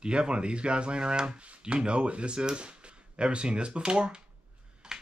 Do you have one of these guys laying around? Do you know what this is? Ever seen this before?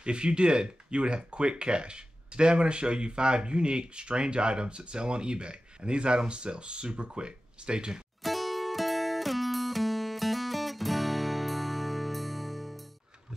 If you did, you would have quick cash. Today I'm going to show you five unique, strange items that sell on eBay. And these items sell super quick. Stay tuned. The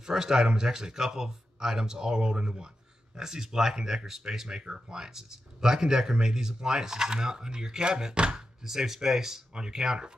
first item is actually a couple of items all rolled into one. That's these Black & Decker Space Maker appliances. Black & Decker made these appliances to mount under your cabinet to save space on your counter.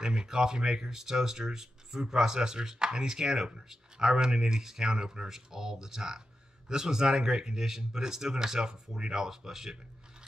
They make coffee makers, toasters, food processors, and these can openers. I run into these can openers all the time. This one's not in great condition, but it's still going to sell for $40 plus shipping.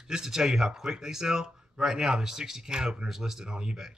Just to tell you how quick they sell, right now there's 60 can openers listed on eBay.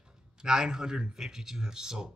952 have sold.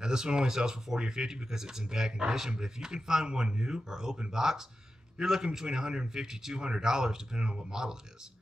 Now this one only sells for 40 or 50 because it's in bad condition, but if you can find one new or open box, you're looking between 150 $200 depending on what model it is.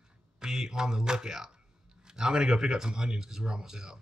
Be on the lookout. Now I'm going to go pick up some onions because we're almost out.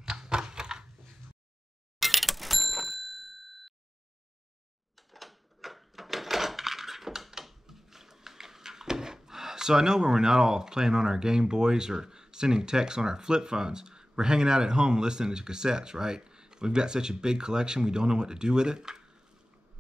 So I know when we're not all playing on our Game Boys or sending texts on our flip phones, we're hanging out at home listening to cassettes, right? We've got such a big collection, we don't know what to do with it.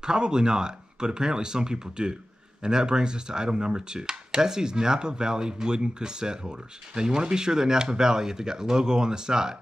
Probably not, but apparently some people do. And that brings us to item number two. That's these Napa Valley wooden cassette holders. Now you want to be sure they're Napa Valley if they got the logo on the side.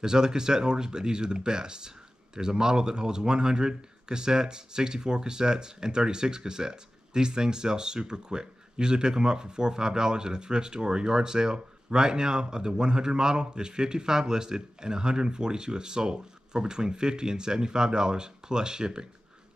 There's other cassette holders, but these are the best. There's a model that holds 100 cassettes, 64 cassettes, and 36 cassettes. These things sell super quick. Usually pick them up for four or five dollars at a thrift store or yard sale. Right now, of the 100 model, there's 55 listed and 142 have sold for between 50 and $75 plus shipping.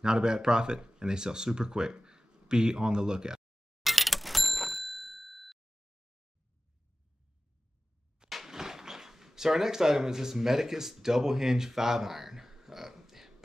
Not a bad profit, and they sell super quick. Be on the lookout. So our next item is this Medicus double hinge five iron.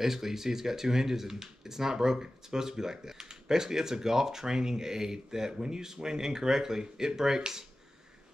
Basically, you see it's got two hinges and it's not broken. It's supposed to be like that. Basically, it's a golf training aid that when you swing incorrectly, it breaks,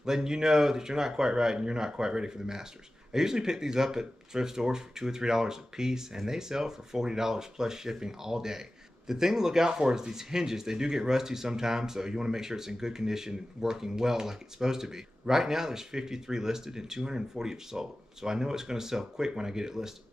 letting you know that you're not quite right and you're not quite ready for the Masters. I usually pick these up at thrift stores for two or three dollars a piece, and they sell for forty dollars plus shipping all day. The thing to look out for is these hinges. They do get rusty sometimes, so you want to make sure it's in good condition and working well like it's supposed to be. Right now, there's 53 listed and 240 have sold, so I know it's going to sell quick when I get it listed.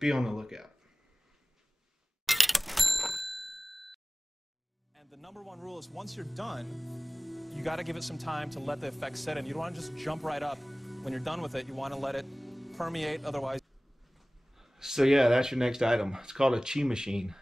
Be on the lookout. And the number one rule is once you're done, you got to give it some time to let the effect set in. You don't want to just jump right up. When you're done with it, you want to let it permeate, otherwise. So yeah, that's your next item. It's called a chi machine.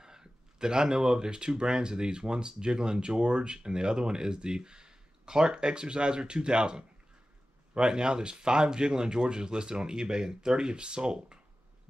That I know of, there's two brands of these. One's Jigglin' George, and the other one is the Clark Exerciser 2000. Right now, there's five Jigglin' Georges listed on eBay, and 30 have sold.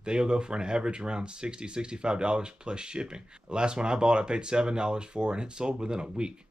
They'll go for an average around 60 $65 plus shipping. The last one I bought, I paid $7 for, and it sold within a week.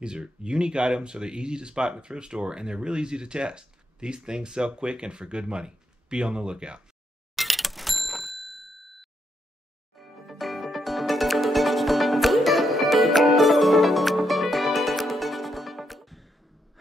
These are unique items, so they're easy to spot in a thrift store, and they're really easy to test. These things sell quick and for good money. Be on the lookout.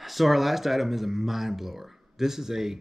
So our last item is a mind blower. This is a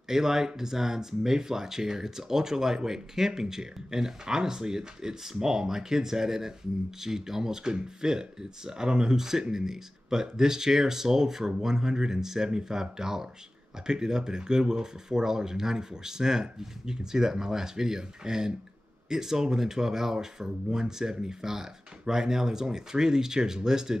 Alite Designs Mayfly chair. It's an ultra lightweight camping chair, and honestly, it, it's small. My kids had it, and she almost couldn't fit. It's I don't know who's sitting in these, but this chair sold for one hundred and seventy-five dollars. I picked it up at a Goodwill for four dollars and ninety-four cent. You can, you can see that in my last video, and it sold within 12 hours for 175 right now there's only three of these chairs listed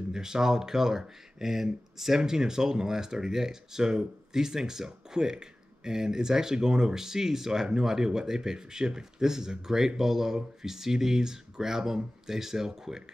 and they're solid color and 17 have sold in the last 30 days so these things sell quick and it's actually going overseas so i have no idea what they paid for shipping this is a great bolo if you see these grab them they sell quick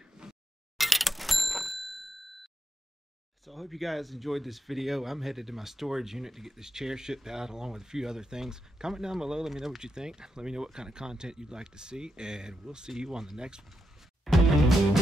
So I hope you guys enjoyed this video. I'm headed to my storage unit to get this chair shipped out along with a few other things. Comment down below, let me know what you think. Let me know what kind of content you'd like to see, and we'll see you on the next one.